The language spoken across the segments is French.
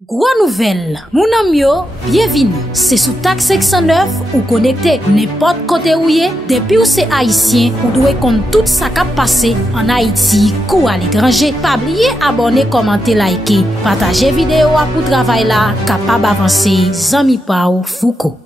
Gwa nouvel, mounan myo, byevini, se sou tak 609 ou konekte nepot kote ou ye, depi ou se Haitien ou dwe kont tout sa kap pase an Haiti kou al ekranje. Pabliye abone, komante, laike, pataje videyo apou travay la, kapab avanse, zami pa ou fuko.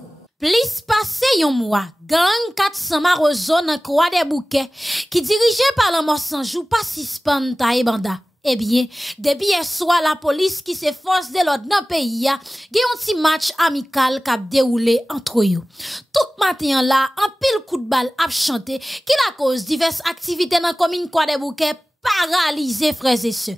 Plis pase yon mwa, gang 400 marozo nan kwa de bouke, ki dirije palan morsanjou pa sispan ta e banda. Ebyen, debi eswa la polis ki se fos de lod nan peyi ya, ge yon ti match amikal kap deroule antro yo. Tout maten la, an pil kout bal ap chante, ki la koz divers aktivite nan komine kwa de bouke paralize freze se.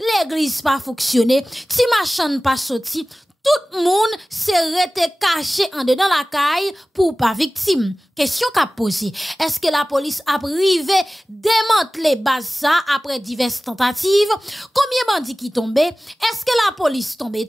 L'eglise pa foksyone, ti machan pa soti, tout moun se rete kache an de dan la kay pou pa viktim. Kesyon ka pose, eske la polis ap rive demante le baza apre divers tentative? Komye bandi ki tombe? Eske la polis tombe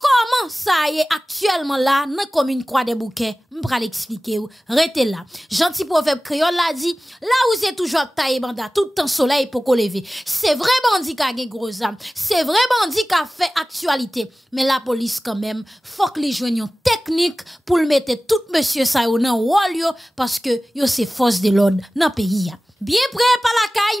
tou? Koman sa ye aktuelman la nan komine kwa de bouke? Mpra l'explike ou, rete la. Janti profep kriyon la di, la ou ze toujwa ta e banda, tout an solei pou ko leve. Se vre bandi ka gen grozam, se vre bandi ka fe aktualite, men la polis kanmem, fok li jwen yon teknik pou l mette tout monsye sa yo nan wol yo, paske yo se fos de lod nan peyi ya. Bien pre pa la kay,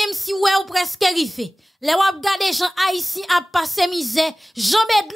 menm si we ou preske rife, le wap gade jan a isi ap pase mize, jan med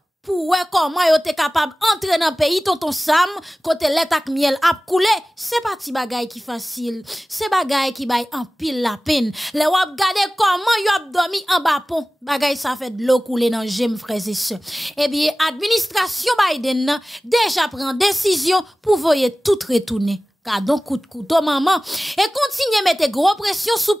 lo, pou wè koman yo te kapab entre nan peyi ton ton sam, kote let ak miel ap koule, se pati bagay ki fasil, se bagay ki bay an pil la pen, le wap gade koman yo ap domi an bapon, bagay sa fet lo koule nan jem freze se. Ebye, administrasyon Biden nan, deja pren desisyon pou voye tout retoune. Don kout kouto maman, e kontinye mette gro presyon sou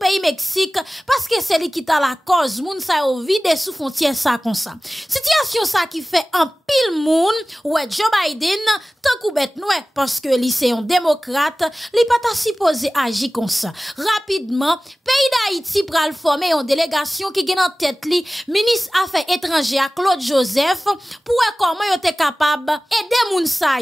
peyi Meksik, paske se li kita la koz moun sa yo vide sou fontyen sa konsa. Sityasyon sa ki fe an pil moun, ou e Joe Biden, tan kou bet noue, paske li se yon demokrate, li pata si pose aji konsa. Rapidman, peyi da Haiti pral fome yon delegasyon ki gen an tet li, minis afe etranje a Claude Joseph, pou e koman yo kapab, ede moun sa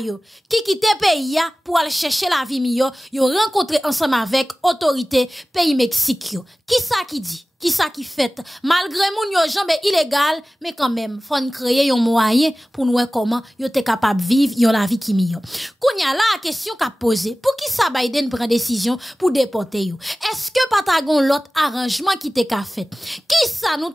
yo, ki kite peyi ya pou al cheshe la vi mi yo, renkontre ansam avek otorite peyi Meksik yo. Ki sa ki di? Ki sa ki fet? Malgre moun yo janbe ilegal, me kanmem, fon kreye yon mwayen pou noue koman yo te kapab viv yon la vi ki mi yo. Kounya la, a kesyon ka pose, pou ki sa Biden pren desisyon pou depote yo? Eske patagon lot aranjman ki te ka fet? Ki sa nou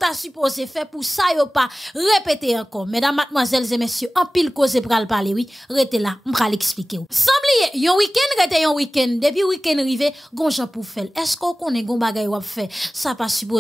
ta suppose fe pou sa yo pa repete ankon? Medan matmoazelze mesyo, an pil koze pral pale, oui, rete la, mpral yo. Sambliye, yon wiken rete yon wiken, depi wiken rive, gonjan pou fel. Esko konen gon bagay wap fe? Sa pa suppose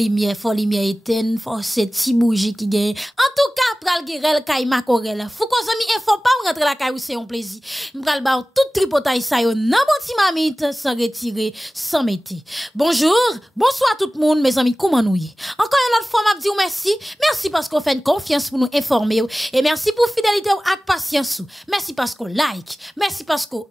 Li miè, fò li miè eten, fò se ti bouji ki gen. En tout ka, pral girel kay makorel. Fou kon zami, e fò pa ou rentre la kay ou se yon plezi. Mpral ba ou tout tripotay sayo nan boti mamit, san retire, san mette. Bonjour, bonsoit tout moun, me zami, kouman ou ye. Ankon yon not fò map di ou mersi, mersi paskou fèn konfians pou nou informe ou, e mersi pou fidelite ou ak pasyans ou. Mersi paskou like, mersi paskou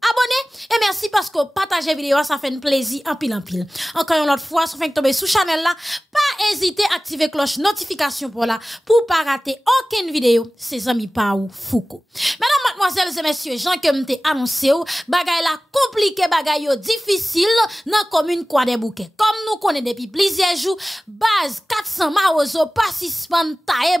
abone, e mersi paskou pataje videyo, sa fèn plezi, anpil anpil. Ankon yon not fò, sa fèn tombe sou chanel la, pa ezite aktive kloche notifikasyon pou la, pou pa rate oken video, se zami pa ou fouko. Menan matmoazel zemesye, jan ke mte anonse ou, bagay la komplike bagay yo difisil nan komune kwa de bouke. Kom nou konen depi plizyejou, baz 400 ma ozo pasispan ta e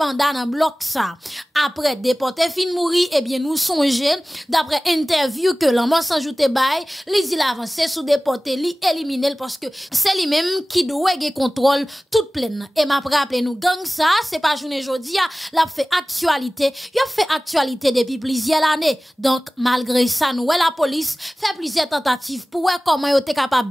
banda nan blok sa. Apre depote fin mouri, ebyen nou sonje, dapre interview ke lan monsanjoute bay, li zil avanse sou depote, li elimine l, poske se li menm ki dwe ge kontrol tout plen nan. E ma preaple nou gang sa, se pa jounen jodi ya, la fe aktualite, yo fe aktualite depi plizye l ane. Donk, malgre sa nou, we la polis fe plizye tentatif pou we koman yo te kapab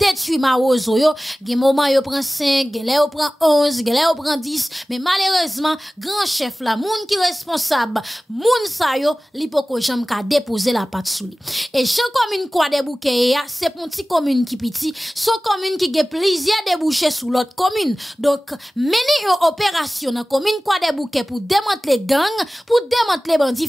detui ma ozo yo, gen mouman yo pran 5, gen pran 11, gen pran 10, men malerezman, gran chef la, moun ki responsab, moun sa yo, li poko jom ka depoze la pat sou li. E jen komoun kwa debouke ya, se pon ti komoun ki piti, so komoun ki ge plizye debouche sou lot komine. Dok, meni yo operasyon nan komine kwa de bouke pou demante le gang, pou demante le bandi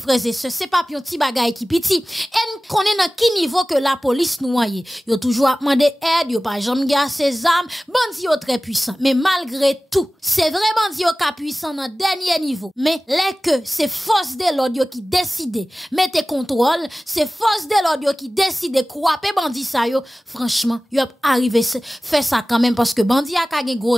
freze se. Se pa pyon ti bagay ki piti. En konen nan ki nivou ke la polis nou aye. Yo toujou apman de ed, yo pa jom ge a se zam, bandi yo tre puisan. Me malgre tou, se vre bandi yo ka puisan nan denye nivou. Me leke se fos de lod yo ki deside mette kontrol, se fos de lod yo ki deside kwape bandi sa yo, franchman, yo ap arrive se fe sa kanmen, paske bandi a kage gro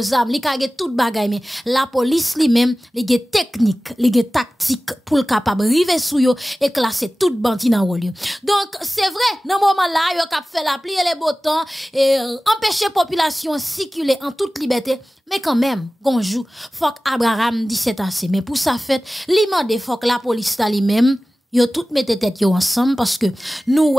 zam, li kage tout bagay me. La polis li men, li ge teknik, li ge taktik pou l kapab rive sou yo e klase tout bandi nan wol yo. Donk, se vre, nan mouman la, yo kap fe la pli e le botan e empeshe populasyon sikule an tout libetè, me kanmen, gonjou, fok Abraham di set ase, me pou sa fet, li mande fok la polis ta li men, yo tout mette tet yo ansam, paske nou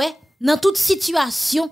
we, nan tout situasyon,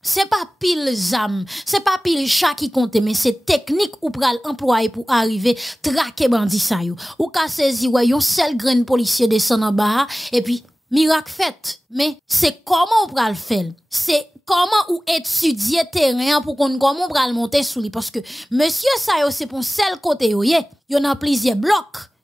Se pa pil zam, se pa pil chak ki konte, men se teknik ou pral employe pou arrive trake bandi sa yo. Ou ka sezi wè yon sel gren polisye de son an ba, e pi mirak fet. Men se koman ou pral fel? Se koman ou etudye teren pou kon koman ou pral monte sou li? Paske monsye sa yo se pon sel kote yo ye, yon an plizye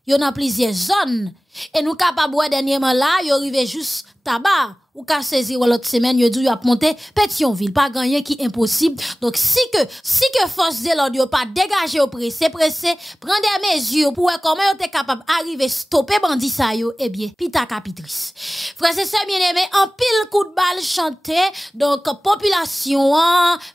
blok, yon an plizye zon, e nou kapabwe denye man la, yo rive jous taba. Ou ka sezi walot semen, yo djou yo ap monte Petionville, pa ganyen ki imposib. Donk si ke, si ke fos de lodi yo pa degaje yo prese, prese, prende a mezi yo pou we koman yo te kapab arrive stoppe bandi sa yo, ebye, pita kapitris. Frase se mieneme, an pil kout bal chante, donk populasyon,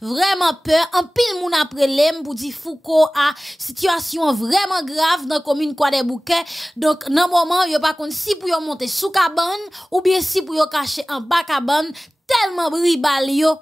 vreman pe, an pil moun apre lem, pou di fouko a situasyon vreman grav nan komine kwa de bouke, donk nan mouman yo pa kon si pou yo monte sou kaban, ou bien si pou yo kache an bakaban, telman bri bal yo,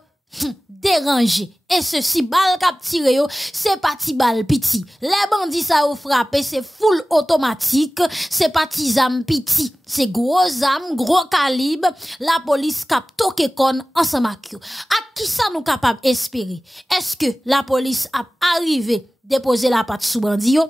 deranje. E se si bal kap tire yo, se pati bal piti. Le bandi sa yo frape, se foul otomatik, se pati zam piti. Se gro zam, gro kalib, la polis kap toke kon ansamak yo. A ki sa nou kapab espere? Eske la polis ap arrive depose la pati sou bandi yo?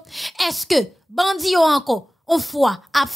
Eske bandi yo anko ou fwa ap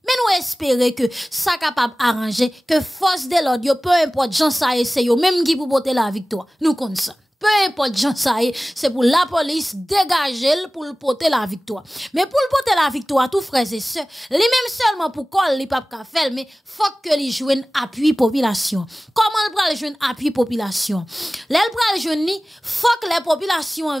frape? Men nou espere ke sa kapab aranje, ke fos de lod yo, peu import jan sa ese yo, menm ki pou bote la viktoa. Nou kon sa. Peu import jan sa e, se pou la polis degaje l pou l pote la viktoa. Men pou l pote la viktoa, tou freze se, li menm selman pou kol li pap ka fel, men fok ke li jwen apuy popilasyon. Koman l pral jwen apuy popilasyon? Le l pral jwen ni, fok le popilasyon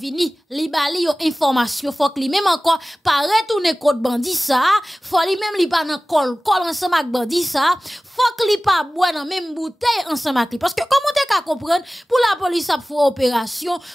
vini, li bali yo informasyon, fok li menm ankon pare tou ne kote bandi sa, fok li menm li pa nan kol, kol ansemak bandi sa, fok li pa bwa nan menm boutei ansemak li. Paske komon te ka kompren, pou la polis ap fwo opera,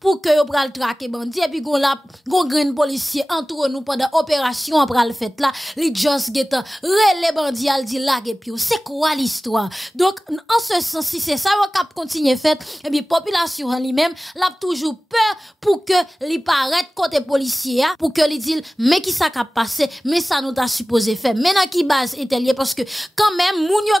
pou ke yo pral trake bandi epi gon la, gon gren polisye antre nou pa da operasyon pral fet la li just getan re le bandi al di lag epi yo, se kwa l'histoire? Donk an se sens si se sa wak ap kontinye fet, epi populasyon li men, lap toujou pe pou ke li paret kote polisye pou ke li dil, me ki sa kap pase me sa nou ta suppose fe mena ki base etelye, paske kanmen moun yo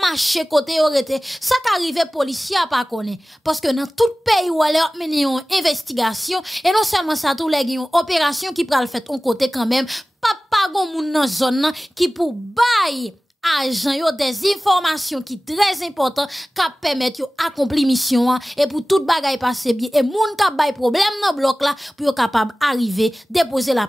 mache kote yo rete. Sa ka rive polisye ap akone paske nan tout peyi wale ap meni yon investigasyon, e non selman sa tou leg yon operasyon ki pral fet on kote kanmem, pa pa gon moun nan zon nan, ki pou baye ajan yo des informasyon ki trez important, kap pemet yo akompli misyon an, e pou tout bagay pase bi, e moun kap baye problem nan blok la, pou yo kapab arrive depose la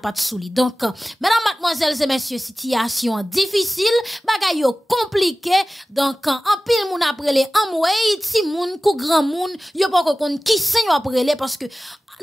pat souli. Donk, menan matmoazelze mensyo, sitiyasyon difisil, bagay yo komplike, donk, an pil moun aprele amwey, ti moun, kou gran moun, yo poko kon kisen yo aprele, paske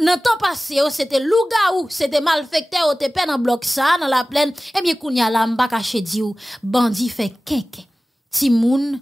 nan tan pase yo, se te louga ou, se te malfekte ou te pen nan blok sa, nan la plen, e mi koun ya la mbak a chedi ou, bandi fe kenke, ti moun,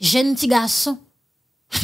jen ti gason,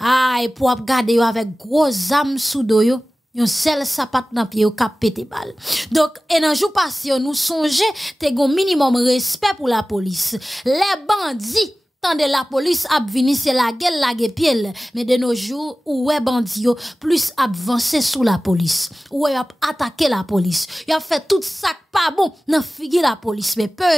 ay, pou ap gade yo avek gro zam sou do yo, yon sel sapat nan pi yo kap pete bal. Dok, e nan jou pase yo, nou sonje, te gon minimum respet pou la polis. Le bandi, de la polis ap vini se la gel la ge piel, me de nou jou ou bandi yo plus ap vanse sou la polis, ou ap atake la polis, yo ap fe tout sak pa bon nan figi la polis me peu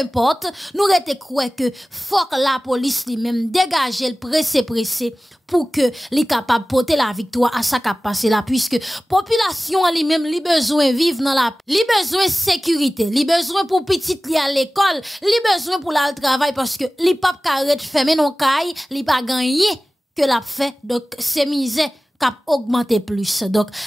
importe, nou rete kwe ke fok la polis li men degaje l prese prese pou ke li kapab pote la a sa kap pase la, puisque populasyon li men li bezwen vive nan la li bezwen sekurite, li bezwen pou pitit li al ekol, li bezwen pou la al travay, paske li pap karet fe menon kay, li pa ganye ke la fe, dok se mize kap augmente plus. Donc,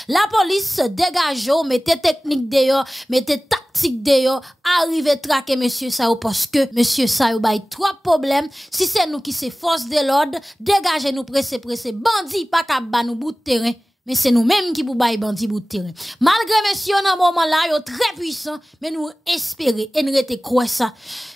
la police dégage, mettez technique d'ailleurs, mettez tactique d'ailleurs, arrivez traquer monsieur Sao parce que monsieur Sao bail trois problèmes. Si c'est nous qui c'est force de l'ordre, dégagez nous pressé pressé. Bandit pas kap ba nous bout de terrain. Mais c'est nous-mêmes qui bailler bandit bout de terrain. Malgré messieurs, dans moment là, yo très puissant, mais nous espérer et nous rete quoi ça.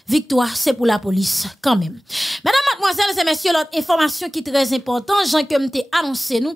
Victoire, c'est pour la police, quand même. Mesdames, mademoiselles et messieurs, l'autre information qui est très importante, Jean que m'te annoncé nous,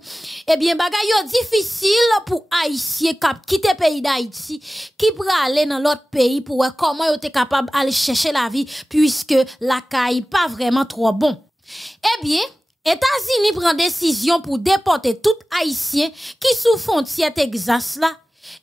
eh bien, bagay difficile pour Haïtien cap quitter pays d'Haïti, qui pour aller dans l'autre pays pour voir comment yo te capable aller chercher la vie, puisque la caille pas vraiment trop bon. Eh bien, États-Unis prend décision pour déporter tout haïtien qui sous frontière Texas là.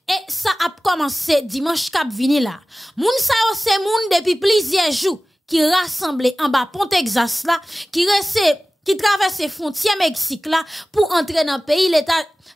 Et ça a commencé dimanche cap vini là. Moun sa yo moun depuis plusieurs jours qui rassemblé en bas pont Texas là, qui reste qui traverse frontière Mexique là pour entrer dans pays l'état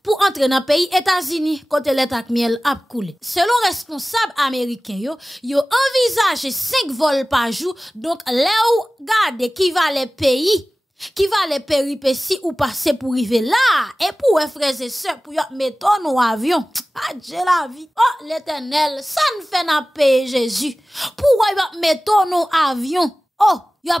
pour entrer dans pays États-Unis côté l'état miel a coulé. Selon responsable américain yo, yo envisage 5 vols par jour donc là où garde qui va les pays qui va les péripéties ou passer pour arriver là? Et pour frères et sœurs pour mettre nos avions Adieu la vie. Oh l'éternel ça ne fait payer Jésus. Pour mettre nos avions oh y a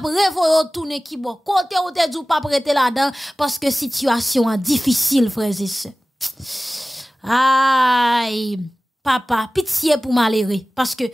prévu tourner qui bon? Côté ou te dit pas prêter là-dedans parce que situation est difficile frères et sœurs. Aïe papa, pitié pour malheureux. Parce que,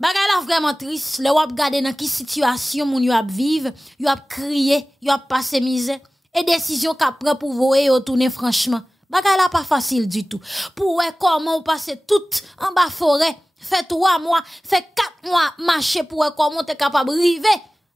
bagay la vraiment triste, le wap gade dans qui situation moun yo ap vive, yo ap crier, yo ap passe misère, et décision qu'a pris pour voyer yo tourner franchement. Bagay la pas facile du tout. Pour comment ou passer tout en bas forêt, fait trois mois, fait quatre mois marcher pour comment t'es capable river.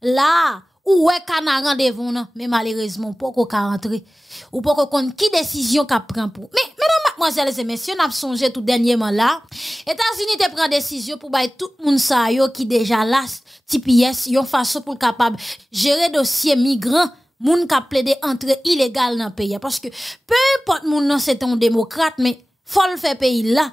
Là, ou ouais kana rendez-vous mais malheureusement, pas qu'on rentrer. Ou pas qu'on qui décision qu'a prend pour. Mais, mademoiselles et messieurs, n'a songé tout dernièrement là. États-Unis te prend décision pour bailler tout moun sa yo qui déjà là, TPS, yon façon pour capable gérer dossier migrant moun ka plaidé entre illégal dans le pays. Parce que peu importe moun nan c'est un démocrate, mais Fol fait pays là,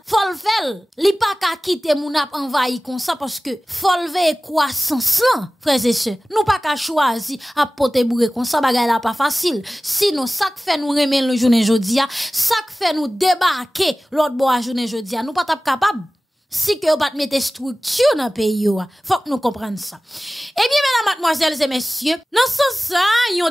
fol fait. Li pas qu'à quitter moun ap envahi comme ça parce que fol ve croissance là, frères et sœurs. Nous pas qu'à choisir à poter bourré comme ça bagay là pas facile. Sinon ça fait nous remen le journée jodia, ça fait nous débarquer l'autre bois journée jodia, nous pas capable si que vous pas mettre structure dans le pays faut que nous comprenions ça eh bien mesdames mademoiselles et messieurs dans ce sens une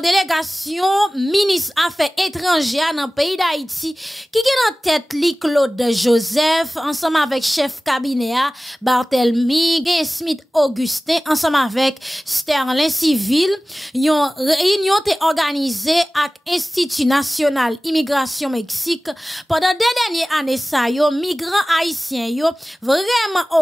délégation ministre affaires étrangères dans le pays d'Haïti qui est en tête li Claude Joseph ensemble avec chef cabinet Barthélemy Smith Augustin ensemble avec Sterling Civil une réunion été organisée avec Institut national immigration Mexique. Pendant deux dernières années ça yo migrants haïtiens yo vraiment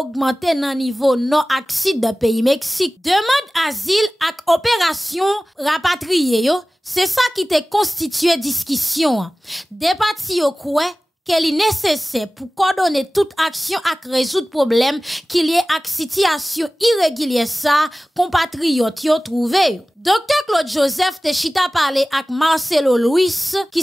augmenté dans niveau non accès de pays Mexique. Demande asile ak opération rapatrié yo, c'est ça qui te constitué discussion. Des parties yo quoi? Qu'elle est nécessaire pour coordonner toute action à résoudre problème qu'il y ait ak situation irrégulière ça compatriotes yo trouvé. Docteur Claude Joseph te chita parlé avec Marcelo Luis qui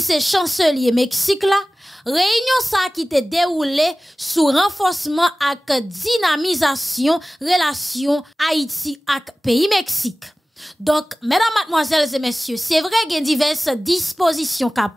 c'est chancelier Mexique là Réunion ça qui te déroulé sous renforcement avec dynamisation relation Haïti avec pays Mexique. Donc, mesdames, mademoiselles et messieurs, c'est vrai qu'il y a diverses dispositions qu'a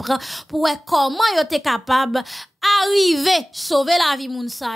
pour comment yo êtes capable arriver sauver la vie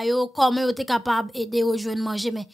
yo, comment yo êtes capable aider aux jeunes manger mais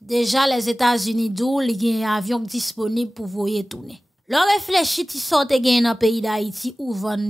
déjà les États-Unis d'où il y a un avion disponible pour voyer tourner. Leur réfléchit ils sortent dans le pays d'Haïti ou vendre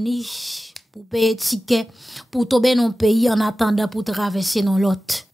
pour payer ticket pour tomber dans le pays en attendant pour traverser dans l'autre.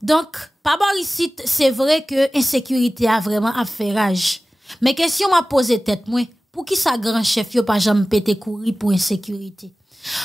Donc, par ici, c'est vrai que insécurité a vraiment fait rage. Mais question m'a posé tête moi, pour qui ça grand chef yo pas jamais pété courir pour insécurité?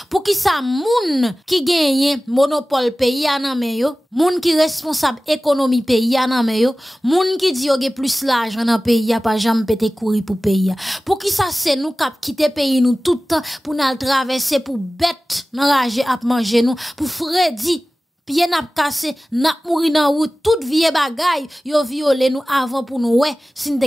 Pour qui ça moun qui gagne monopole pays nan men yo, moun qui responsable économie pays nan men yo, moun qui dit yo plus l'argent dans pays a pas jamais pété courir pour pays. Pour qui ça c'est nous cap quitter pays nous tout temps pour nous traverser pour bête rager à manger nous pour Freddy pied n'a cassé, n'a mouri dans route, toute vie bagay, yo violé nous avant pour nous ouais, si nous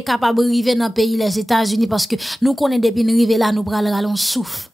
capable de arriver dans pays les États-Unis parce que nous connaissons depuis nous arriver là nous pral on souffre.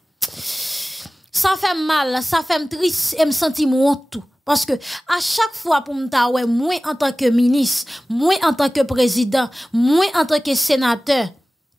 Ça fait mal, ça fait triste et me sentir tout. Parce que à chaque fois pour ouais, moi en tant que ministre, moi en tant que président, moi en tant que sénateur,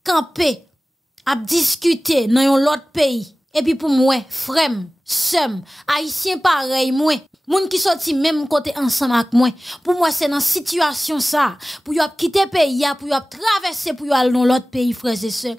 camper, à discuter dans un autre pays, epi pou mwen, frem, sem, haisyen parey mwen, moun ki soti menm kote ansan ak mwen, pou mwen se nan situasyon sa, pou yo ap kite peyi ya, pou yo ap travesse, pou yo al non lot peyi freze se,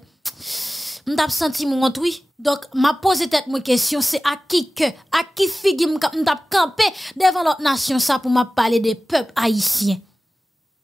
mwen tap senti moun antwi, dok ma pose tet mwen kesyon, se a ki ke, a ki figi mwen tap kampe, devan lot nasyon sa, pou mwen pale de pep haisyen,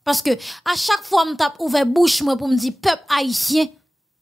paske a chak fwa mwen tap ouve bouch mwen pou mwen di pep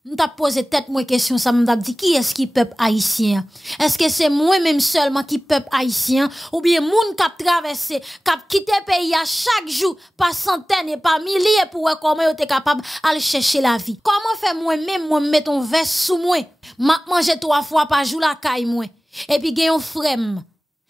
haisyen, Mwen tap pose tet mwen kesyon sa mwen tap di ki eski pep haisyen? Eske se mwen menm selman ki pep haisyen? Ou biye moun travesse, kap kite peyi a chak jou pa santen e pa milye pou we koman yo te kapab al cheshe la vi? Koman fe mwen menm mwen meton ves sou mwen? Mak manje 3 fwa pa jou la kay mwen? E pi genyon frem?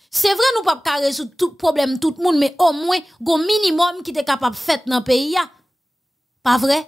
Se vre nou pap ka rezout tout problem tout moun, me o mwen go minimum ki te kapab fet nan peyi ya? Pa vre?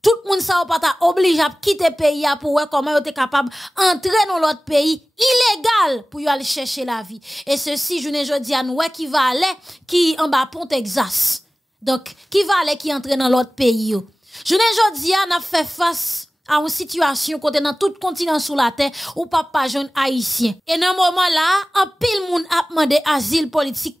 Tout moun sa ou pata oblige ap kite peyi ya pou wè koman yo te kapab entre nou lot peyi ilegal pou yo al chèche la vi. E se si jounen jodi an wè ki va ale ki an ba pon Texas. Dok ki va ale ki entre nan lot peyi yo. Jounen jodi an ap fè fass. A yon situasyon kote nan tout kontinant sou la ten ou pa pa joun haisyen. E nan mouman la, an pil moun ap mande azil politik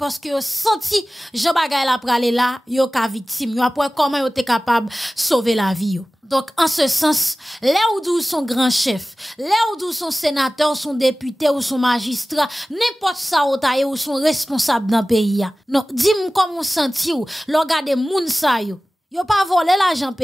paske yo santi jen bagay la prale la, yo ka vitim, yo apwen koman yo te kapab sove la vi yo. Donk an se sens, le ou dou son gran chef, le ou dou son senateur, son depute ou son magistra, nepot sa otaye ou son responsab nan peyi ya. Non, di moun komon santi yo, lo gade moun sa yo, yo pa vole la jan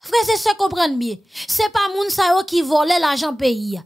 peyi ya. Freze se komprenn biye, se pa moun sa yo ki vole l'ajan peyi ya.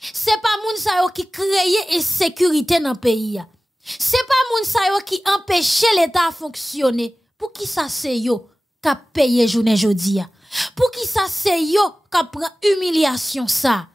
Se pa moun sa yo ki kreye e sekurite nan peyi ya. Se pa moun sa yo ki empeshe l'Etat a fonksyone. Pou ki sa se yo ka peye jounen jodi ya? Pou ki sa se yo ka pren humilyasyon sa?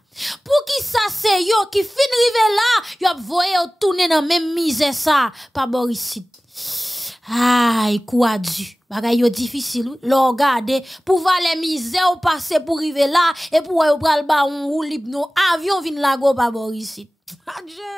Pou ki sa se yo ki fin rive la yo ap voye yo toune nan men mize sa pa borisit? Ay, kwa du? Bagay yo difisil, lor gade, pou va le mize ou pase pou rive la, e pou wè ou ba ou lip nou, avyon vin la go pa borisit. Adje,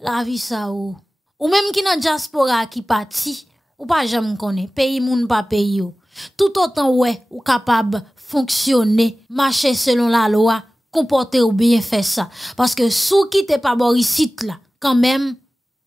la vi sa ou. Ou menm ki nan diaspora ki pati, ou pa jem konen, peyi moun pa peyi yo. Tout otan wè ou kapab fonksyone, mache selon la loa, kompote ou biye fe sa. Paske sou ki te pa borisit la, kan menm,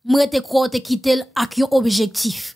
mwete kwa te kitel ak yon objektif.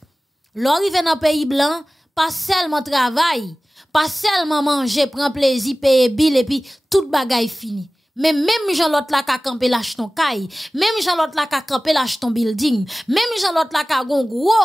Lò rive nan peyi blan, pa selman travay, pa selman manje, pren plezi, peye bil, epi tout bagay fini. Men menm jan lot la ka kampe lach ton kay, menm jan lot la ka kampe lach ton building, menm jan lot la ka gon gwo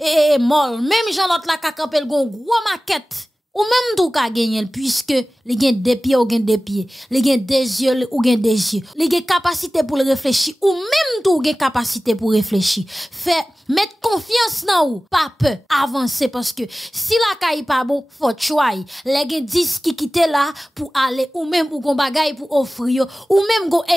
e mol, menm jan lot la ka kampe gon gwo maket. Ou menm tou ka genyel, pwiske li gen depye ou gen depye, li gen dezye ou gen dezye, li gen kapasite pou le reflechi, ou menm tou gen kapasite pou reflechi. Fè, met konfians nan ou, pa pe, avanse, paske si la ka yi pa bon, fò chway, le gen dis ki kite la pou ale, ou menm ou gon bagay pou ofri yo, ou menm go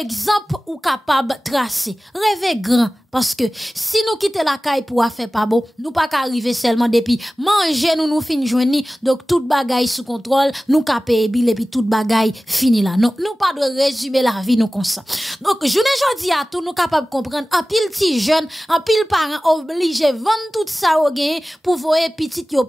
ekzamp ou kapab trase. Reve gran. Paske si nou kite la kay pou a fe pa bo, nou pa ka arrive selman depi manje nou nou fin jweni, dok tout bagay sou kontrol, nou ka peye bil epi tout bagay fini la. Non, nou pa de rezume la vi nou konsan. Donk jounen jodi atou nou kapab kompren, an pil ti jen, an pil paran oblije vande tout sa o gen pou voye pitit yo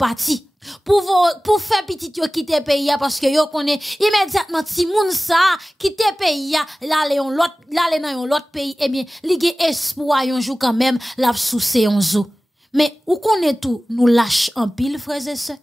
pati. pou fè pitit yo kite peyi ya paske yo konen imediatman ti moun sa kite peyi ya la le nan yon lot peyi ebyen li ge espou a yon jou kanmem la sou se yon zo me ou konen tou nou lache an pil freze se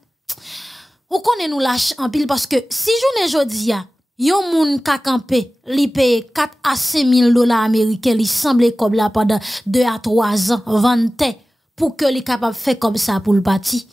ou konen nou lache an pil paske si jounen jodi yon moun kakampe li peye 4 a 5 mil dola amerike li semble kob la padan 2 a 3 an vante pou ke li kapap fè kob sa pou l pati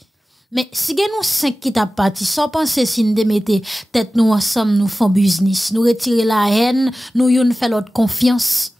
Men, si gen nou 5 ki tap pati, sa panse si nou demete, tet nou asam nou fon biznis, nou retire la hen, nou yon fè lot konfians,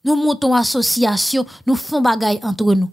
nou mouton asosyasyon, nou fon bagay antre nou.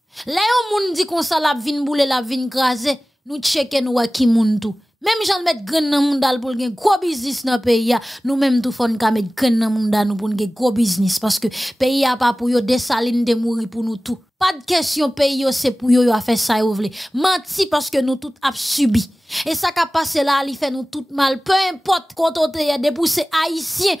Le yo moun di konsa lap vin boule, lap vin graze, nou cheke nou wakim moun tou. Mem jan met gren nan moun dal pou gen gro biznis nan peyi ya, nou menm tou fon ka met gren nan moun dal nou pou gen gro biznis, paske peyi ya pa pou yo desaline de mouri pou nou tou. Pa de kesyon peyi yo se pou yo a fe sa yo vle. Manti paske nou tout ap subi. E sa ka pase la li fe nou tout mal. Pe import kontote ya debou se haisyen.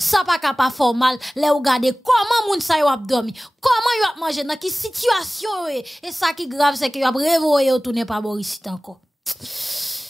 Sa pa ka pa formal. Le ou gade koman moun sa yo ap domi. Koman yo ap manje nan ki situasyon yo e. E sa ki grav se ke yo ap revo yo toune pa borisit anko.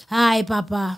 Ay papa.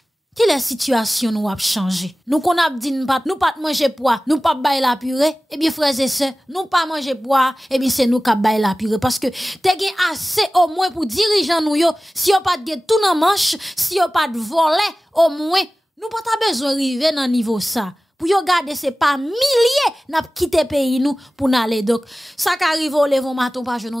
Ki le situasyon nou ap chanje? Nou kon ap di nou pat, nou pat manje poa, nou pat bay la pure, ebi freze se, nou pat manje poa, ebi se nou kap bay la pure. Paske te gen ase o mwen pou dirijan nou yo, si yo pat gen tou nan manche, si yo pat vole o mwen, nou pat a bezon rive nan nivou sa. Pou yo gade se pa milye nap kite peyi nou pou nale. Dok, sa ka rive o levon maton pa jenon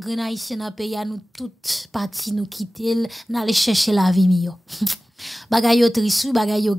grena isi nan peyi anou tout pati nou kite, nale cheshe la vi mi yo. Bagay yo trisou, bagay yo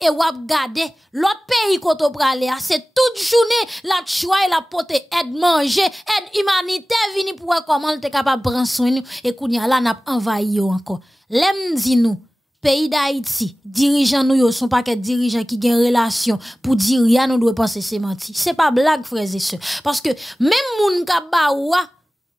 E wap gade, lot peyi koto prale a Se tout jounen la e la pote ed manje Ed imanite vini pou wakoman te kapap pranswen E kounya la nap envay yo anko Lem di nou, peyi da iti Dirijan nou yo son paket dirijan ki gen relasyon Pou diri ya nou dwe panse semanti Se pa blag freze se Paske men moun kap ba wwa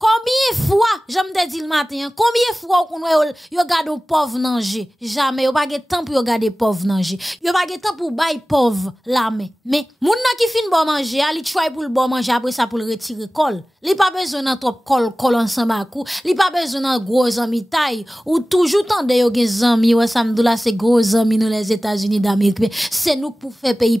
Kombye fwa, jom te di l maten, kombye fwa ou konwe yo gade pov nanje? Jamen, yo bagye tan pou yo gade pov nanje. Yo bagye tan pou bay pov lame. Men, moun nan ki fin bo manje, li chwae pou l bo manje apre sa pou l retire kol. Li pa bezon nan trop kol, kol ansan bakou. Li pa bezon nan gro zami tay. Ou toujou tan de yo gen zami, wè samdou la se gro zami nou les Etats-Unis d'Amerik. Se nou pou fe peyi,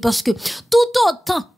paske tout o tan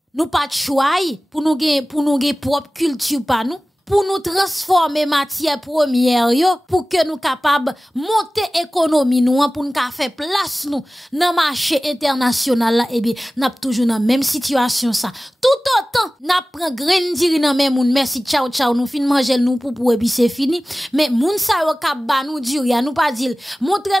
nou pa chwae pou nou gen prop kultu pa nou. pou nou transforme matye premier yo, pou ke nou kapab monte ekonomi nou an, pou nou ka fe plas nou nan mache internasyonal la, ebi, nap toujou nan menm situasyon sa. Tout an tan, nap pren gren diri nan menm moun, mersi chow chow, nou fin manjel nou pou pou ebi se fini, men moun sa yo kap ba nou diri, an nou pa dil, montre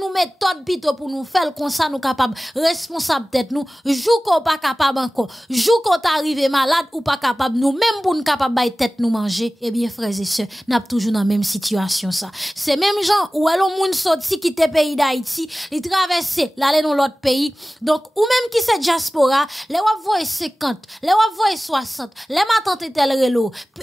nou metode pito pou nou fel kon sa nou kapab responsab tet nou, jou kon pa kapab anko, jou kon ta arrive malade ou pa kapab nou, menm pou nou kapab bay tet nou manje, ebi, Ebyen freze se, nap toujou nan menm situasyon sa. Se menm jan ou elon moun sot si ki te peyi da iti, li travesse lale non lot peyi. Donk ou menm ki se diaspora, le wap voye 50, le wap voye 60, le matante tel relo,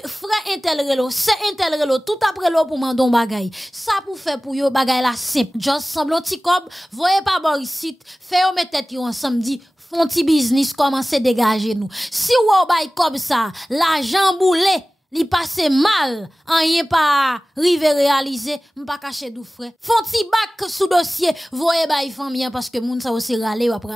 fre entel relo, se entel relo, tout apre lo pou mandon bagay. Sa pou fe pou yo bagay la semp. Jos semblon ti kob, voye pa borisit, fe yo metet yo an samdi, fon ti biznis koman se degaje nou. Si wou bay kob sa, la jambou le, Li pase mal, an yen pa rive realize, m pa kache dou fre. Fon ti bak sou dosye, voye ba yifan myen, paske moun sa ou se rale yo apre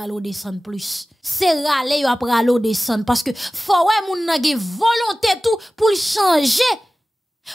alo desan plus. Se rale yo apre alo desan, paske fwa moun nage volonte tou pou l chanje.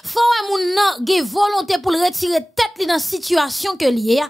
Fwa moun nage volonte pou l retire tet li nan situasyon ke ya.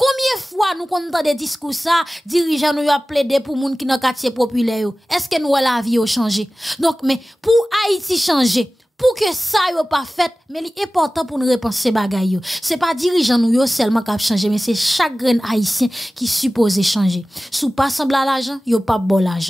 Koumye fwa nou konta de diskousa dirijan nou yo ap ple de pou moun ki nan katye popule yo? Eske nou wala avi yo chanje? Donk men pou Haiti chanje, pou ke sa yo pa fet, men li e portan pou nou repanse bagay yo. Se pa dirijan nou yo selman kap chanje, men se chak gren Haitien ki suppose chanje. Sou pa sembla la jan, yo pa bol la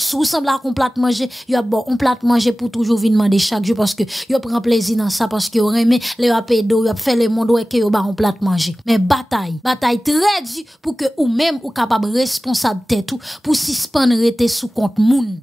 jan. Sou sembla kon plat manje, yo ap bon, on plat manje pou toujou vinman de chak jo, paske yo pren plezi nan sa, paske yo reme, le yo ap edo, yo ap fe le mondo eke yo ba on plat manje. Men batay, batay tre di pou ke ou menm ou kapab responsab tetou pou si span rete sou kont moun.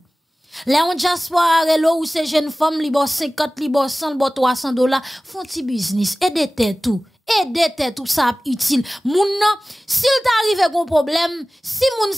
Le on jaspo a relo ou se jen fom li bo 50, li bo 100, li bo 300 dola, fon ti biznis, ede tetou, ede tetou sa ap util. Moun nan, sil ta arrive kon problem, si moun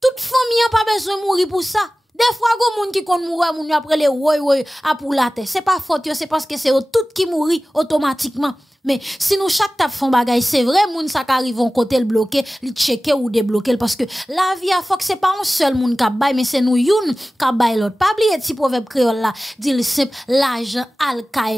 sa mouri, ebye, Tout fami an pa bezwen mouri pou sa. De fwa goun moun ki kon mouri an moun yo apre le woy woy apou la te. Se pa fote yo, se paske se yo tout ki mouri otomatikman. Me, si nou chak tap fon bagay, se vre moun sa ka arrivon kote l bloke, li cheke ou debloke. Paske la vi a fok se pa an sel moun kap bay, me se nou youn kap bay lot. Pabli eti povep kreol la, dil sep la jan al ka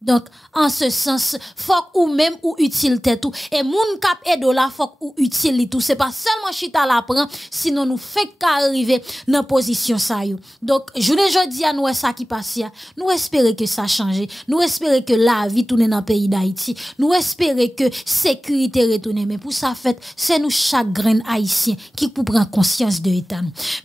e. Donk, an se sens, fok ou menm ou util tetou. E moun kap edo la fok ou util li tou. Se pa selman chita la pran, sinon nou fek ka arrive nan posisyon sa yo. Donk, jounen jodi an nou e sa ki pasi ya. Nou espere ke sa chanje. Nou espere ke la vi toune nan peyi da iti. Nou espere ke sekurite retoune. Men pou sa fet, se nou chak gren haisyen ki pou pran konsyans de etan.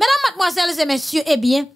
Menan matmoazel ze mensyo, ebyen,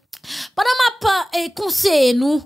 padan ma pa konseye nou,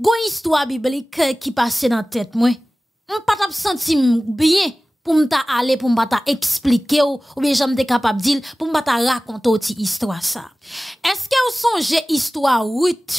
Gon histwa biblik euh, ki pase nan tet mwen. M patap senti m byen pou m ta ale pou m bata eksplike ou ou bien jam de kapap dil pou m bata rakonto ti histwa sa. Eske ou sonje histwa wout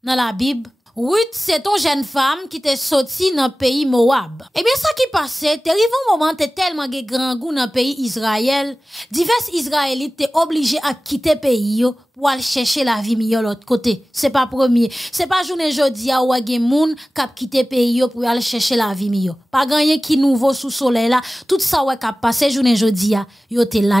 nan la bib? Ruth, se ton jen fam ki te soti nan peyi Moab. Ebyen sa ki pase, te rivon moman te telman ge grangou nan peyi Izrael, divers Izraelit te oblige a kite peyi yo pou al cheshe la vi mi yo lot kote. Se pa promye, se pa jounen jodi a wage moun kap kite peyi yo pou al cheshe la vi mi yo. Pa ganyen ki nouvo sou sole la, tout sa wak kap pase jounen jodi a, yo te la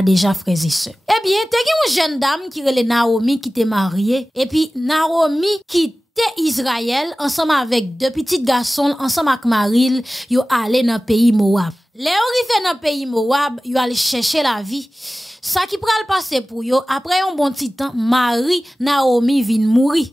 deja frezi se. Ebyen, te gen ou jen dam ki rele Naomi ki te marye, epi Naomi ki te te Izrayel, ansam avek de pitit gason, ansam ak Maril, yo ale nan peyi Moab. Le yo rive nan peyi Moab, yo ale cheshe la vi. Sa ki pral pase pou yo, apre yon bon titan, Mari Naomi vin mouri.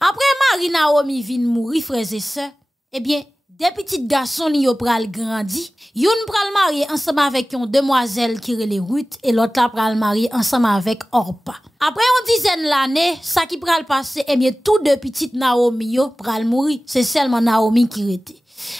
Apre Mari Naomi vin mouri, freze se, ebyen, de pitit gason li yo pral grandi, yon pral marye ansam avek yon demwazel kirele Ruth, e lot la pral marye ansam avek Orpa. Apre yon dizen lane, sa ki pral pase, emye tout de pitit Naomi yo pral mouri, se selman Naomi kirete.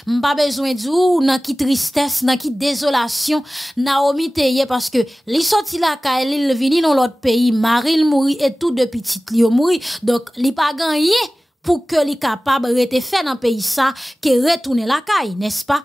Mpa bezwen di ou nan ki tristès, nan ki dezolasyon, Naomi teye paske li soti la ka el il vini non lot peyi, Maril mouri, e tout de pitit li yo mouri, dok li pa ganye, pou ke li kapab rete fè nan peyi sa ke retoune la kay, nes pa?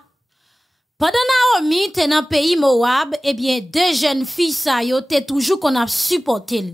Padan Naomi te nan peyi Moab, ebyen, de jen fi sa yo te toujou kon ap supportil.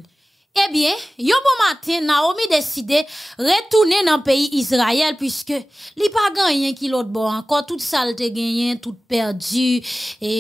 Ebyen, yon bon matin, Naomi deside retoune nan peyi Israel pwiske li pa ganyen ki lot bo anko, tout salte ganyen, tout perdu, e...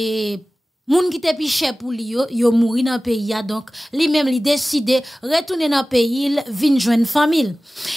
Moun ki te piche pou li yo, yo mouri nan peyi ya, donk li mem li deside retounen nan peyi il vin jwen famil.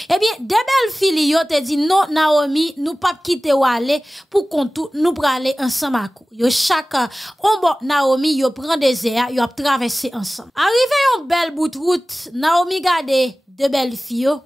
Ebyen, de bel fili yo te nou Naomi, nou pap kite wale pou kontou nou prale ansam akou. Yo chaka, onbo Naomi, yo pran de zea, yo ap travesse ansam. Arrive yon bel bout route, Naomi gade de bel fi yo.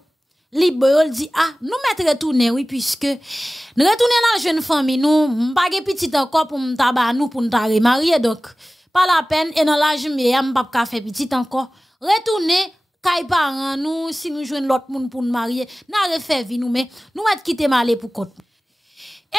Li boyol di, ah, nou met retounen, oui, pwiske, nou retounen nan jen fami nou, mbage pitit anko pou mtaba nou pou mta remarye, dok, pa la pen, enan la jimye, mbap ka fe pitit anko, retounen, kay paran nou, si nou jwen lot moun pou mmarye, nan refevi nou, men, nou met kite male pou kot.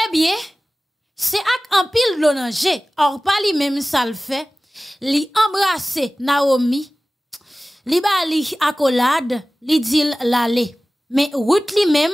Ebyen, se ak anpil lonanje, or pa li menm sal fe, li embrase Naomi, li bali akolad, li dil lale. Men wout li men,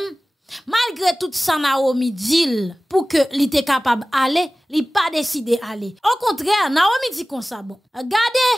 malgre tout sa Naomi dil pou ke li te kapab ale, li pa deside ale. Au kontre, Naomi di kon sa bon. Gade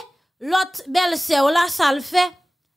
lot bel se ou la sal fe,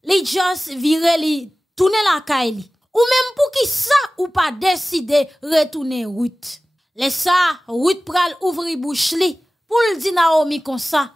li jos vire li toune la li. Ou men pou ki sa ou pa deside retoune wout. Le sa, wout pral ouvri bouch li, pou li di Naomi kon sa.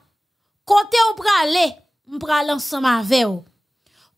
Kote ou prale, mpral ansama ve ou.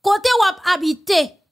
Kote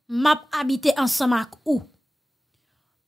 map habite ansamak ou.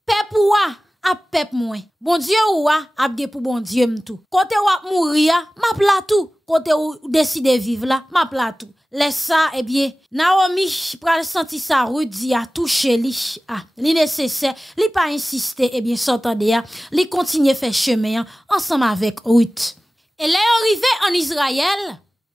Pep wwa ap pep mwen. Bon die wwa ap ge pou bon die mtou. Kote wap mouri ya, map la tou. Kote ou deside vive la, map la tou. Lesa, ebye, Naomi pral senti sa rou di a touche li. Ah, li nesesè, li pa insiste, ebye, sotande ya, li kontinye fe cheme ya, ansam avek rout. E le orive an Israel,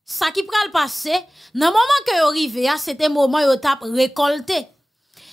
Sa ki pral pase, Nan mouman ke yo rive ya, se te mouman yo tap rekolte.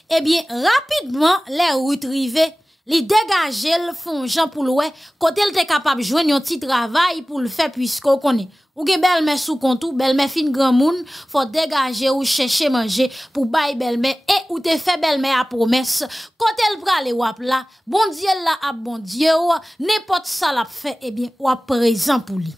Ebyen, rapidman, le route rive, li degaje l fon jan pou l wè, kote l te kapab jwen yon ti travay pou l fè pwisko konè. Ou ge belme sou kontou, belme fin gran moun, fò degaje ou chèche manje pou bay belme e ou te fè belme a promes. Kote l prale wap bon bon la, bondye l la ap bon bondye ou, nepot sa l ap fè, ebyen wap prezan pou li.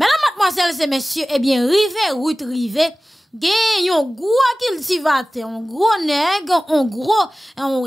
Menan matmosel se mesye, ebyen eh rive, route rive, gen yon gro kiltivate, yon gro neg, yon gro,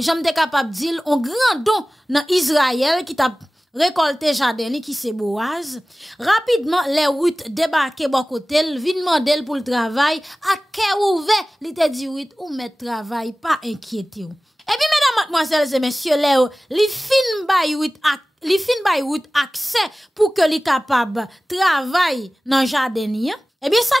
jom de kapap dil, yon grandon nan Israel ki tap rekolte jadeni ki se boaz. Rapidman, bon le route debake bokotel, vinman del pou l travay, ake ouve li te di route ou met travay, pa enkyete ou. Ebi menan matmosel se mesye, le ou, li fin bay route ak li fin bay wout akse pou ke li kapab travay nan jadeni, ebi sa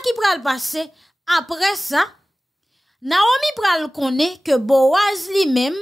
ki pral pase, apre sa, Naomi pral kone ke Boaz li mem,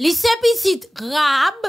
li sepisit Raab,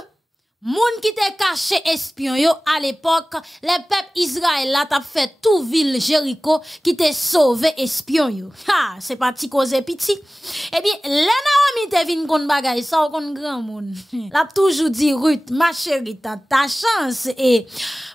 Moun qui te caché espion yo à l'époque, les peuples Israël là t'a fait tout ville Jéricho qui te sauvé espion yo. Ha, c'est parti cause petit. Eh bien, les Naomi te vin kon bagay ça kon grand moun. L'a toujours dit Ruth, ma chérie, t'as ta chance et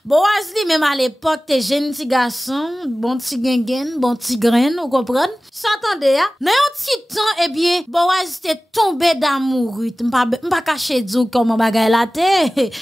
Boaz li même à l'époque te jeune petit garçon, bon petit gengen, bon petit grain, vous comprenez? S'attendez ya? Mais un petit temps eh bien, Boaz te tombé d'amour Ruth. M'pa m'pa caché dire comment bagay la te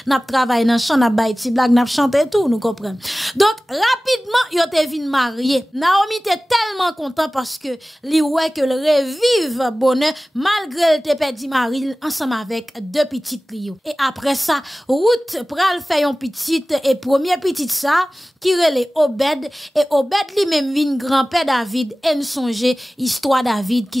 n'a travaillé dans champ n'a bay ti blague n'a chanté tout nous comprenons donc rapidement yo te vinn marié. Naomi était tellement content parce que li ouais que le revive bonheur malgré le te perdu mari ensemble avec deux petites lio et après ça route pral fait un petite et premier petite ça qui relait Obed et Obed lui même vinn grand-père David et songe histoire David qui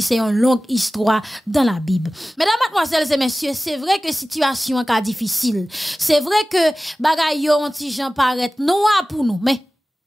c'est une longue histoire dans la Bible. Mesdames mademoiselles et messieurs c'est vrai que situation est difficile. C'est vrai que bagay yo anti gens paraît noir pour nous, mais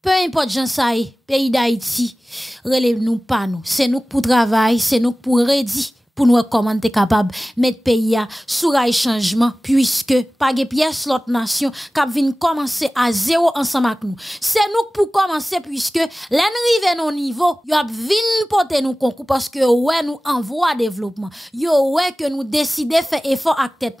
peu importe gens ça pays d'Haïti, relève nous pas nous. C'est nous pour travail, c'est nous pour ready pour nous comment t'es capable mettre pays à sous changement puisque pas de pièce l'autre nation cap vinn commencer à zéro ensemble avec nous. C'est nous pour commencer puisque l'enrive nos niveau yo a vinn porter nous concours parce que ouais nous envoie développement. Yo ouais que nous décider faire effort avec tête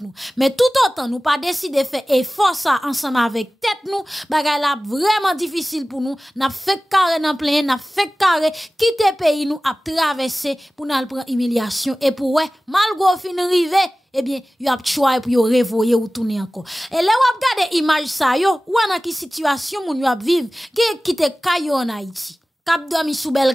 nous. Mais tout autant nous pas décider faire effort ça ensemble avec tête nous. Bagay la vraiment difficile pour nous. N'a fait carré dans plein n'a fait carré quitter pays nous a traverser pour nous prendre humiliation et pour ouais malgré fin rive eh bien y a choix pour yo revoyer ou tourner encore. Et là ou regarder image ça yo ou dans qui situation moun yo vivre qui quitte kayo en Haïti. Kap dormi sous belle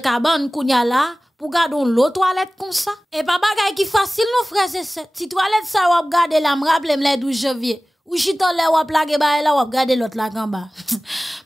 cabane kounya là pour garder l'eau toilette comme ça. Et pas bagay qui facile nous frères et sœurs. Ti toilette ça ou regarder la me rappelle le 12 janvier ou chita là ou plage ba là ou regarder l'autre là en bas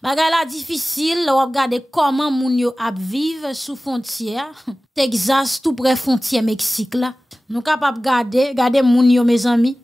bagay la difficile ou regarder comment moun yo ap vivre sous frontière Texas tout près frontière Mexique là nous capable garder garder moun yo mes amis.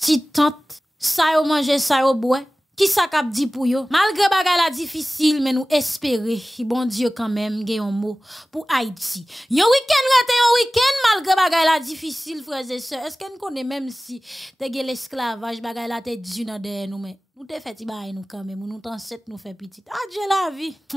Ti tante ça yo manger ça yo boire qui ça cap dit pour yo? Malgré bagay la difficile mais nous espérer bon Dieu quand même gen un mot pour Haïti. Yon week-end rete yon week-end malgré bagay la difficile frères et sœurs est-ce que nous connaît même si te gen l'esclavage bagay la te du nan de nous mais nous te fait bagay nous quand même nous t'en set nous fait petite ah Dieu la vie.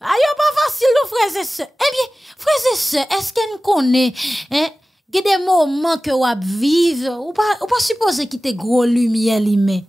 Ayo pas facile nous frères et sœurs. Eh bien frères et sœurs est-ce que nous connaît hein que des moments que ou vivre ou pas supposer qu'il te gros lumière li mais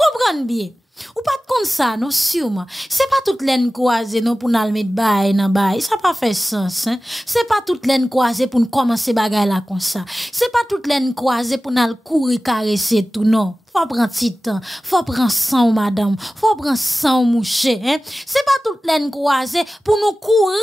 Kompran biye. Ou pat kon sa nou sûrement. Se pa tout len kwaze nou pou nan met bay nan bay. Sa pa fe sens. Hein? Se pa tout len kwaze pou nou komanse bagay la kon sa. Se pa tout len kwaze pou nan kouri karese tout non. Faut prendre petit temps, faut prendre sang madame, faut prendre sang mouché hein. C'est pas toute laine croisée pour nous courir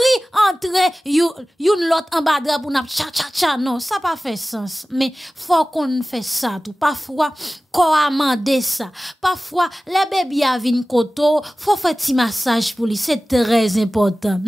entre une l'autre en bas pour nous cha cha cha non, ça pas fait sens. Mais faut qu'on fait ça tout. Parfois qu'on amende ça. Parfois les bébés a vinn koto, faut faire petit massage pour lui, c'est très important.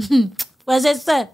c'est ça.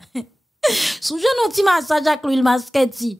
Soujou un petit massage avec l'huile masquetti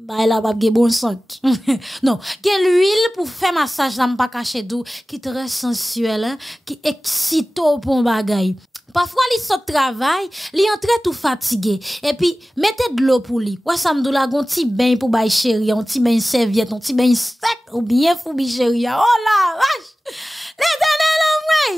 bah là pas bon sang non que l'huile pour faire massage là pas caché doux qui très sensuel hein, qui excite pour bagay Parfois, il sort travail, il entre tout fatigué. Et puis, mettez de l'eau pour lui. Ouais, ça me la un petit bain pour bail chéri, un petit bain serviette, un petit bain sec, ou bien fou chéri. Oh la vache! L'éternel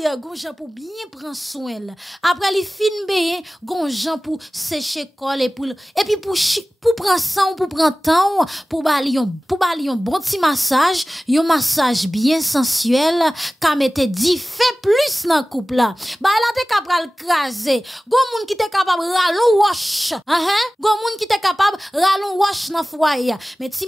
envoie, gon pour bien prendre soin. Après, il fin bien, gon pour sécher col et pour, et puis pour, pour prendre sang, pour prendre temps, pour bali un bon petit massage, un massage bien sensuel, qu'a mette dit fait plus dans couple là. Bah là t'es capable craser. Gon moun qui t'es capable ralon wash. Hein hein? Gon moun qui t'es capable ralon wash dans foyer. Mais ti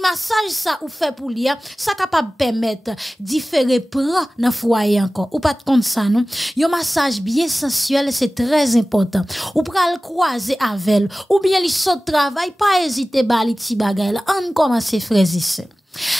massage ça ou fait pour lui, ça capable permettre différer prend dans foyer encore. Ou pas de compte ça non? Un massage bien sensuel c'est très important. Ou pral croiser avec ou bien li saute travail pas ezite bali ti bagay la, an komanse frezise.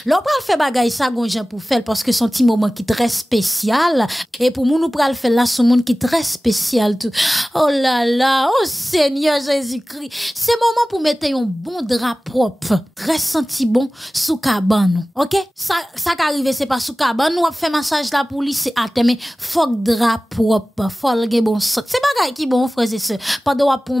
L'on pral fait bagay ça gonjan pour faire parce que son petit moment qui très spécial et pour nous nous pral faire là son monde qui très spécial tout. Oh là là, oh Seigneur Jésus-Christ, c'est moment pour mettre un bon drap propre, très senti bon sous cabane. OK? Ça ça arrive c'est pas sous cabane, nous fait massage là pour lui c'est à mais faut drap propre, faut le bon C'est bagay qui bon frère et sœurs. Pas de pour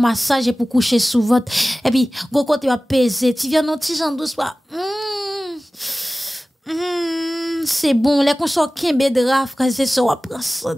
massage et pour coucher sous votre et puis go côté va peser, tu viens non petit Jean douce pas. Mm. C'est bon, les qu'on soit kembe dra, frère, c'est ça, on prend Aïe,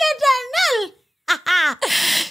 l'éternel!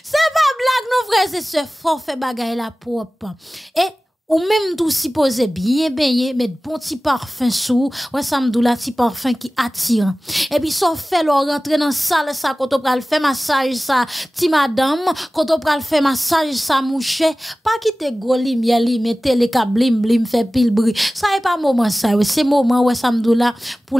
c'est pas blague, non, frère, c'est ce fort fait bagaille la propre. Et ou même tout supposé bien baigner, mettre bon petit parfum sous, ouais, ça me la petit parfum qui attire. Et puis, ça fait leur rentrer dans salle, ça, quand on pral faire massage, ça, ti madame, quand on pral faire massage, ça, mouche, pas quitter gros lumière, li, mettez les câbles, blim, blim, fait pile bruit. Ça est pas moment, ça, ouais, c'est moment, ouais, ça me la, pour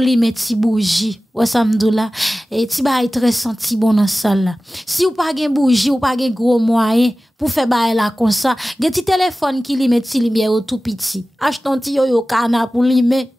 lui mettre petit bougie. Ouais, ça me là. Et ti ba très senti bon dans salle là. Si ou pas gen bougie ou pas gen gros moyen pour faire bail là comme ça, gen ti téléphone qui li met ti lumière tout petit. Acheton ti yo yo kana pour li met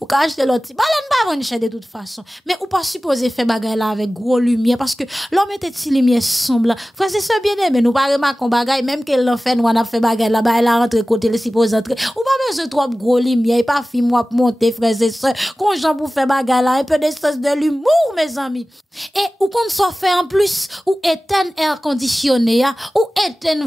ou ka acheter l'autre balen pas vendre de toute façon. Mais ou pas supposé faire bagay là avec gros lumière parce que l'homme était si lumière sombre frère c'est ça bien aimé nous pas remarquer bagay même qu'elle l'a fait nous on a fait bagay là bas elle a rentré côté le supposé entrer ou pas besoin trop gros lumière et pas film moi monter frère c'est ça quand j'en pour faire bagay là un peu de sens de l'humour mes amis. Et ou qu'on soit fait en plus ou éteindre air conditionné ou éteindre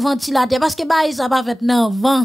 ventilateur parce que bah ça pas fait nan vent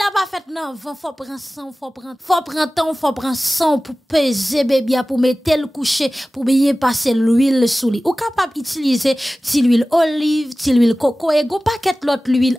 a pas fait non, faut prendre sang, faut prendre, faut prendre temps, faut prendre sang pour peser bébé, pour mettre le coucher, pour bien passer l'huile sous lui. Ou capable d'utiliser ti l'huile olive, ti l'huile coco, et go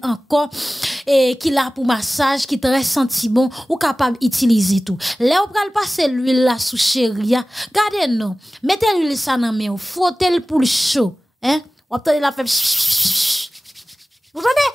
encore, et qui là pour massage, qui bon, ou capable d'utiliser tout. Là, ou pral passer l'huile là sous chéria, gardez non, mettez l'huile ça dans main, frottez le pour le chaud, hein, ou la entendez?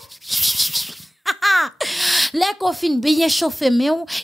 Les coffines bien chauffées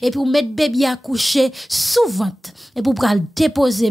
et pour mettre bébé à coucher souvent et pour pral déposer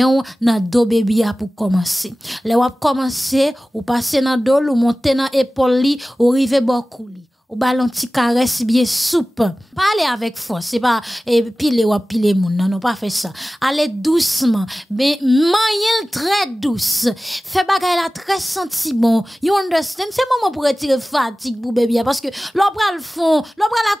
dans dos bébé pour commencer. Les wap commencer ou passer dans dos ou monter dans épaule li ou beaucoup ou ballon petit caresse bien soupe. Parlez avec force, c'est pas et pile ou pile moun non, non pas faire ça. Allez doucement, mais moyen très douce. Fait bagay la très senti bon. You understand? C'est moment pour retirer fatigue pour bébé parce que l'on le fond, l'on la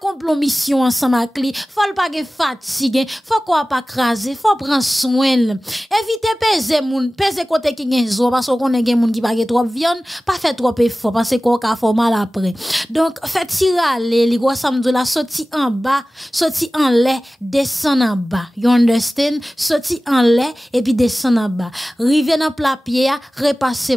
compromission ensemble avec lui. Faut pas que fatigue, faut quoi pas craser, faut prendre soin. Évitez peser moun, peser côté qui gen zo parce qu'on gen moun qui pas trop viande, pas faire trop effort parce qu'on ka fait mal après. Donc fait tirale, li gwa samdou la sorti en bas, sorti en lait, descend en bas. You understand? Sorti en lait et puis descend en bas. Rive dans plat pied, repasser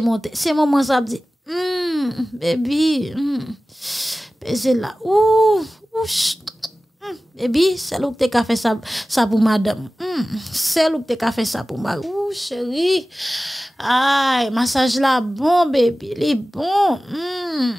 monter. C'est moment ça hmm, baby, hmm, pèse là. Ouh, ouch. Hmm, baby, c'est l'ou que t'es fait ça, ça pour madame. Hmm, c'est l'ou que t'es fait ça pour ma. Ouh, chérie. Aïe, massage là bon, baby, il est bon. Hmm.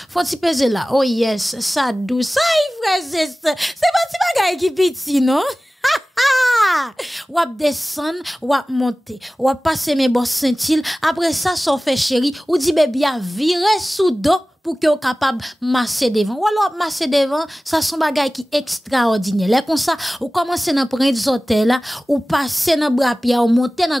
Faut t'y peser là. Oh yes, ça douce. Ça, frère, c'est c'est pas si bagay qui petit, non? wap descend, wap monter, wap passer mes boss sentil. Après ça, ça fait chéri, ou dit bébé a viré sous dos pour que capable masser devant. Ou alors masser devant, ça sont bagay qui extraordinaire. Là comme ça, ou commencer dans prendre des hôtels là, ou passer dans bras ou monter dans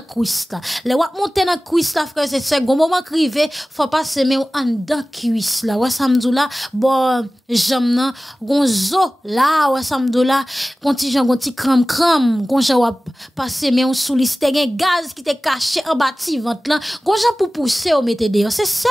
cuisse là. Là ou monter dans cuisse là frère c'est ça bon moment crivé, faut passer mais en dans cuisse là. Ou samedi là, bon j'aime nan gonzo là, ou samedi là, contingent gon petit cram cram, gonja ou passer mais on sous liste gaz qui te caché en ventre là, gonja pour pousser ou mettre dehors. C'est ça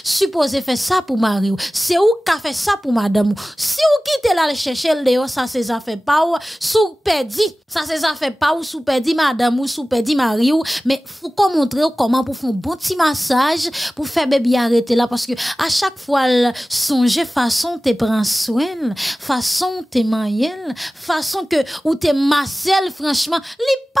supposé faire ça pour mari C'est où qu'a fait ça pour madame Si ou quitte là chercher le ça c'est affaire pas ou. Sous perdi. Ça c'est affaire pas ou. Sous perdi madame ou sous perdi mari ou. Mais faut qu'on montrer comment pour faire bon petit massage pour faire bébé arrêter là. Parce que à chaque fois songer façon te prend soin, façon te moyen, façon que ou te massel franchement, li pas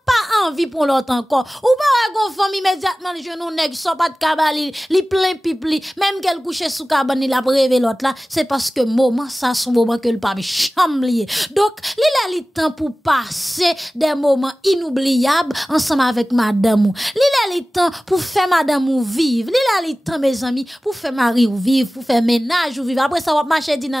pas envie pour l'autre encore. Ou pas gon femme immédiatement le genou nèg so pas de cabali, li plein pipli, même qu'elle couche sous cabane il a rêvé l'autre là, c'est parce que moment ça son moment que le pas chamblier. Donc, il a le temps pour passer des moments inoubliables ensemble avec madame. Il a le temps pour faire madame ou vivre. Il a le temps mes amis pour faire mari ou vivre, pour faire ménage ou vivre. Après ça va marcher dans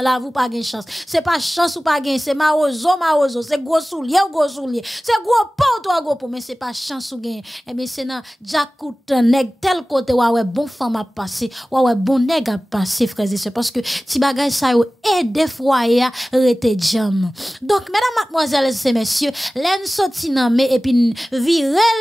la vous pas gain chance. C'est pas chance ou pas gain, c'est marozo marozo, c'est gros soulier ou gros soulier. C'est gros pot ou gros pot mais c'est pas chance ou gain. Et mais c'est dans jacout nèg tel côté ouais bon femme a passé, ouais bon nèg a passé frères et sœurs parce que si bagay ça yo des foyer rete jam. Donc mesdames mademoiselles et messieurs, l'en sorti nan me et puis virel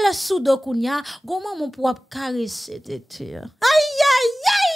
pour caresser tete. Aïe aïe aïe ke mon die.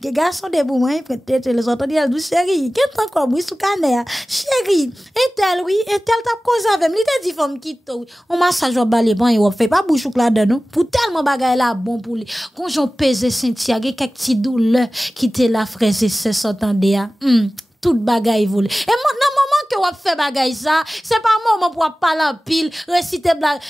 Ge gason de pou mwen, prete te le zotan di al dou, chéri, gen tan kwa bou sou kane ya. Chéri, etel, oui, etel tap koza vem, li te di fom kito, oui. On masaj wap bale ban, yon wap fe pa bou chouk la den, nou. Pou telman bagay la bon pou li. Konjon peze senti ya, ge kek ti dou le, ki te la freze se sotan de ya. Hmm. Tout bagay voule. Et nan moment que wap fait bagay ça, c'est pas moment pour parler en pile, réciter blague,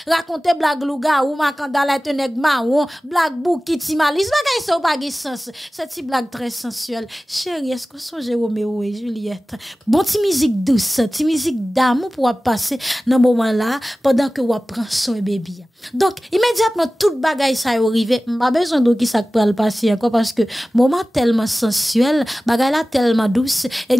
raconter blague louga ou makanda la teneg marron, blague bou qui timalis, bagay ça ou pas sens? C'est ti blague très sensuelle. Chérie, est-ce que songe Roméo et Juliette? Bon ti musique douce, ti musique d'amour pour passer dans moment là pendant que wap prend son bébé. Donc, immédiatement, tout bagay ça est arrivé. Pas besoin de qui ça peut le passer encore parce que moment tellement sensuel, bagay là tellement douce et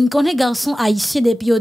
nous connaît garçon haïtien depuis au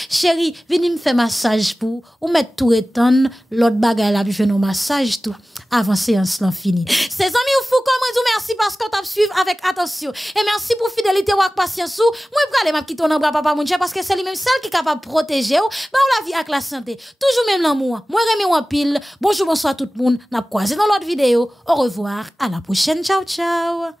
chéri, venez me faire massage pour ou mettre tout étonne l'autre bagay là puis faire nos massage tout avant séance l'en fini. Ses amis ou fou comme vous merci parce qu'on t'a suivi avec attention et merci pour fidélité ou patience ou moi pour aller m'a quitter dans bras papa mon parce que c'est lui même seul qui est capable de protéger ou bah la vie avec la santé. Toujours même l'amour. Moi remets en pile. Bonjour bonsoir tout le monde. N'a croisé dans l'autre vidéo. Au revoir. À la prochaine. Ciao ciao.